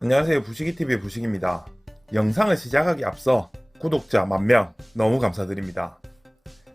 안녕하세요. 부식이TV의 부식입니다. 영상을 시작하기 앞서 구독자 만명 너무 감사드립니다.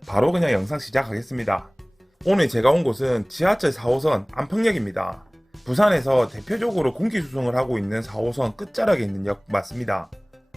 바로 그냥 영상 시작하겠습니다. 오늘 제가 온 곳은 지하철 4호선 안평역입니다. 부산에서 대표적으로 공기 수송을 하고 있는 4호선 끝자락에 있는 역 맞습니다.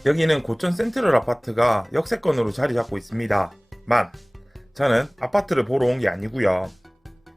여기는 고천 센트럴 아파트가 역세권으로 자리 잡고 있습니다 만 저는 아파트를 보러 온 게 아니고요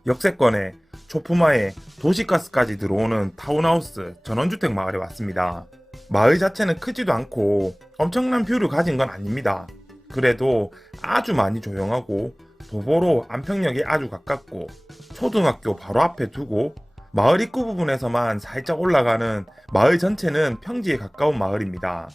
역세권에 초품화에 도시가스까지 들어오는 타운하우스 전원주택 마을에 왔습니다. 마을 자체는 크지도 않고 엄청난 뷰를 가진 건 아닙니다. 그래도 아주 많이 조용하고 도보로 안평역에 아주 가깝고 초등학교 바로 앞에 두고 마을 입구 부분에서만 살짝 올라가는 마을 전체는 평지에 가까운 마을입니다.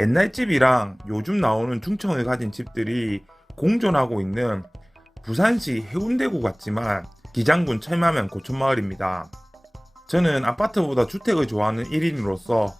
옛날 집이랑 요즘 나오는 중청을 가진 집들이 공존하고 있는 부산시 해운대구 같지만 기장군 철마면 고촌마을입니다. 저는 아파트보다 주택을 좋아하는 1인으로서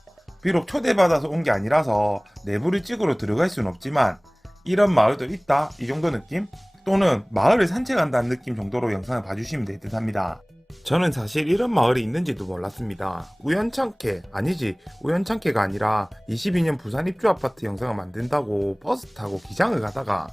비록 초대받아서 온 게 아니라서 내부를 찍으러 들어갈 수는 없지만 이런 마을도 있다 이 정도 느낌? 또는 마을을 산책한다는 느낌 정도로 영상을 봐주시면 될 듯 합니다. 저는 사실 이런 마을이 있는지도 몰랐습니다. 우연찮게, 아니지, 우연찮게가 아니라 22년 부산 입주 아파트 영상을 만든다고 버스 타고 기장을 가다가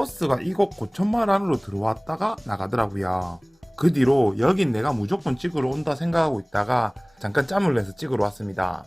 버스가 이곳 고천마을 안으로 들어왔다가 나가더라고요. 그 뒤로 여긴 내가 무조건 찍으러 온다 생각하고 있다가 잠깐 짬을 내서 찍으러 왔습니다.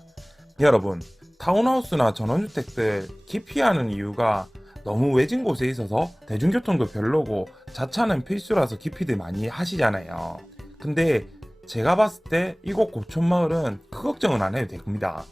여러분, 타운하우스나 전원주택들 기피하는 이유가 너무 외진 곳에 있어서 대중교통도 별로고 자차는 필수라서 기피들 많이 하시잖아요. 근데 제가 봤을 때 이곳 고촌마을은 그 걱정은 안 해도 됩니다.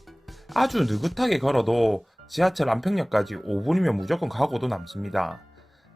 아주 느긋하게 걸어도 지하철 안평역까지 5분이면 무조건 가고도 남습니다.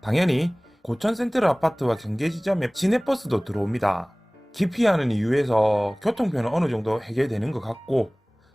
당연히 고천 센트럴 아파트와 경계 지점에 시내버스도 들어옵니다. 기피하는 이유에서 교통편은 어느 정도 해결되는 것 같고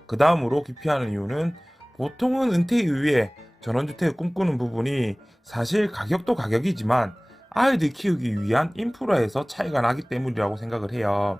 그 다음으로 기피하는 이유는 보통은 은퇴 이후에 전원주택을 꿈꾸는 부분이 사실 가격도 가격이지만 아이들 키우기 위한 인프라에서 차이가 나기 때문이라고 생각을 해요.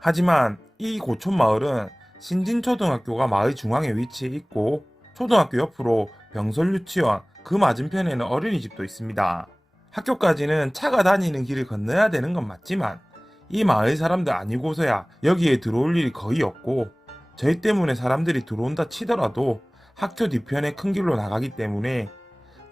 하지만 이 고촌 마을은 신진초등학교가 마을 중앙에 위치해 있고 초등학교 옆으로 병설 유치원 그 맞은편에는 어린이집도 있습니다. 학교까지는 차가 다니는 길을 건너야 되는 건 맞지만 이 마을 사람들 아니고서야 여기에 들어올 일이 거의 없고 저희 때문에 사람들이 들어온다 치더라도 학교 뒤편에 큰 길로 나가기 때문에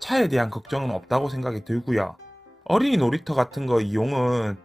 차에 대한 걱정은 없다고 생각이 들고요. 어린이 놀이터 같은 거 이용은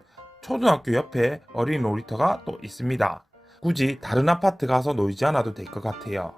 초등학교 옆에 어린이 놀이터가 또 있습니다. 굳이 다른 아파트 가서 놀지 않아도 될 것 같아요.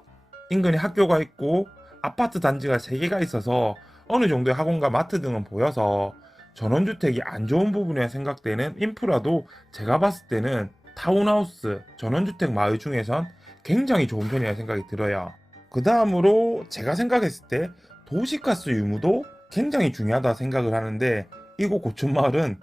인근에 학교가 있고 아파트 단지가 3개가 있어서 어느 정도의 학원과 마트 등은 보여서 전원주택이 안 좋은 부분이라 생각되는 인프라도 제가 봤을 때는 타운하우스, 전원주택 마을 중에선 굉장히 좋은 편이라 생각이 들어요. 그 다음으로 제가 생각했을 때 도시가스 유무도 굉장히 중요하다 생각을 하는데 이곳 고촌마을은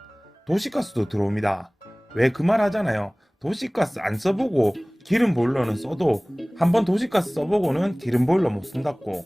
도시가스도 들어옵니다. 왜 그 말 하잖아요. 도시가스 안 써보고 기름 보일러는 써도 한번 도시가스 써보고는 기름 보일러 못 쓴다고.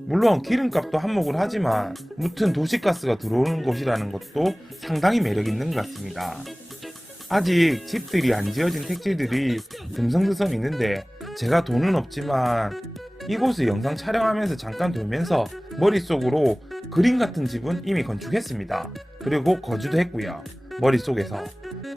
물론 기름값도 한몫을 하지만 무튼 도시가스가 들어오는 곳이라는 것도 상당히 매력 있는 것 같습니다. 아직 집들이 안 지어진 택지들이 듬성듬성 있는데 제가 돈은 없지만 이곳을 영상 촬영하면서 잠깐 돌면서 머릿속으로 그림 같은 집은 이미 건축했습니다. 그리고 거주도 했고요. 머릿속에서.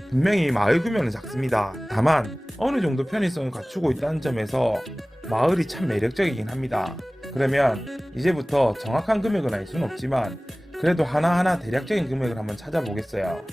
분명히 마을 규모는 작습니다. 다만 어느 정도 편의성을 갖추고 있다는 점에서 마을이 참 매력적이긴 합니다. 그러면 이제부터 정확한 금액은 알 수는 없지만 그래도 하나하나 대략적인 금액을 한번 찾아보겠어요.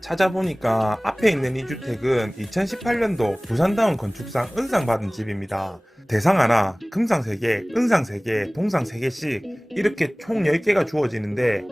찾아보니까 앞에 있는 이 주택은 2018년도 부산다운 건축상 은상 받은 집입니다. 대상 하나, 금상 3개, 은상 3개, 동상 3개씩 이렇게 총 10개가 주어지는데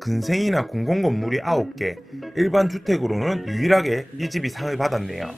근생이나 공공건물이 9개, 일반 주택으로는 유일하게 이 집이 상을 받았네요.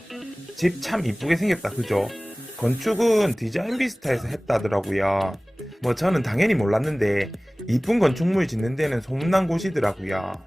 집 참 이쁘게 생겼다, 그죠? 건축은 디자인 비스타에서 했다더라고요. 뭐 저는 당연히 몰랐는데 이쁜 건축물 짓는 데는 소문난 곳이더라고요.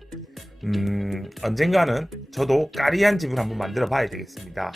음, 언젠가는 저도 까리한 집을 한번 만들어 봐야 되겠습니다.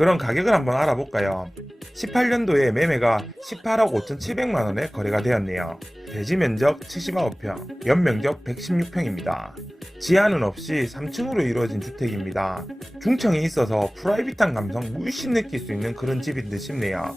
그럼 가격을 한번 알아볼까요? 18년도에 매매가 18억 5,700만 원에 거래가 되었네요. 대지 면적 79평, 연면적 116평입니다. 지하는 없이 3층으로 이루어진 주택입니다. 중청이 있어서 프라이빗한 감성 물씬 느낄 수 있는 그런 집인 듯 싶네요.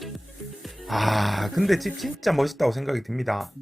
아, 근데 집 진짜 멋있다고 생각이 듭니다.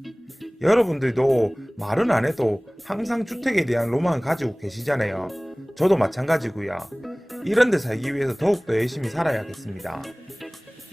여러분들도 말은 안 해도 항상 주택에 대한 로망을 가지고 계시잖아요. 저도 마찬가지고요. 이런 데 살기 위해서 더욱더 열심히 살아야겠습니다.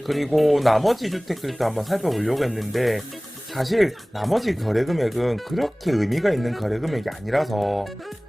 그리고 나머지 주택들도 한번 살펴보려고 했는데 사실 나머지 거래 금액은 그렇게 의미가 있는 거래 금액이 아니라서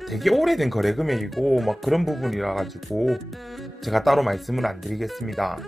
되게 오래된 거래 금액이고 막 그런 부분이라 가지고 제가 따로 말씀을 안 드리겠습니다.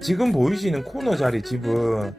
지금 보이시는 코너 자리 집은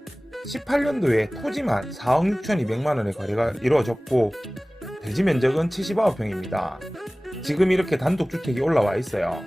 18년도에 토지만 4억 6천 2백만 원의 거래가 이루어졌고 대지 면적은 79평입니다. 지금 이렇게 단독 주택이 올라와 있어요.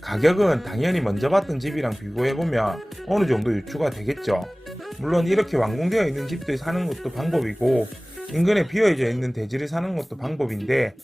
가격은 당연히 먼저 봤던 집이랑 비교해보면 어느 정도 유추가 되겠죠. 물론 이렇게 완공되어 있는 집들 사는 것도 방법이고 인근에 비어져 있는 대지를 사는 것도 방법인데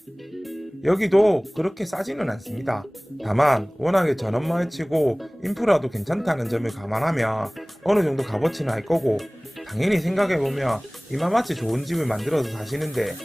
여기도 그렇게 싸지는 않습니다. 다만 워낙에 전원마을 치고 인프라도 괜찮다는 점을 감안하면 어느 정도 값어치는 할 거고 당연히 생각해보면 이마마치 좋은 집을 만들어서 사시는데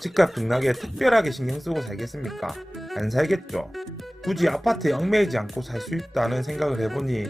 집값 등락에 특별하게 신경 쓰고 살겠습니까? 안 살겠죠. 굳이 아파트에 얽매이지 않고 살 수 있다는 생각을 해보니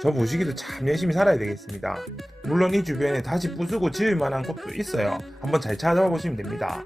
저 보시기도 참 열심히 살아야 되겠습니다. 물론 이 주변에 다시 부수고 지을 만한 곳도 있어요. 한번 잘 찾아봐 보시면 됩니다.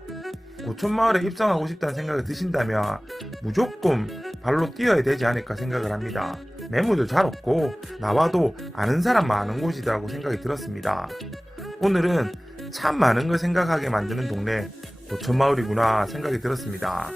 고촌마을에 입성하고 싶다는 생각이 드신다면 무조건 발로 뛰어야 되지 않을까 생각을 합니다. 매물도 잘 없고 나와도 아는 사람 많은 곳이라고 생각이 들었습니다. 오늘은 참 많은 걸 생각하게 만드는 동네 고촌마을이구나 생각이 들었습니다.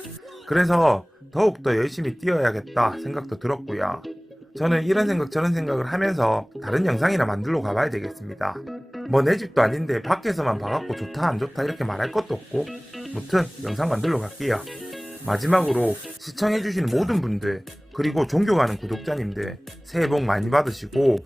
그래서 더욱더 열심히 뛰어야겠다 생각도 들었고요. 저는 이런 생각 저런 생각을 하면서 다른 영상이나 만들러 가봐야 되겠습니다. 뭐 내 집도 아닌데 밖에서만 봐갖고 좋다 안 좋다 이렇게 말할 것도 없고 무튼 영상 만들러 갈게요. 마지막으로 시청해주시는 모든 분들 그리고 존경하는 구독자님들 새해 복 많이 받으시고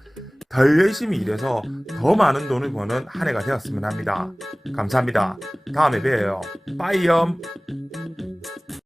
덜 열심히 일해서 더 많은 돈을 버는 한 해가 되었으면 합니다. 감사합니다. 다음에 봬요. 빠이염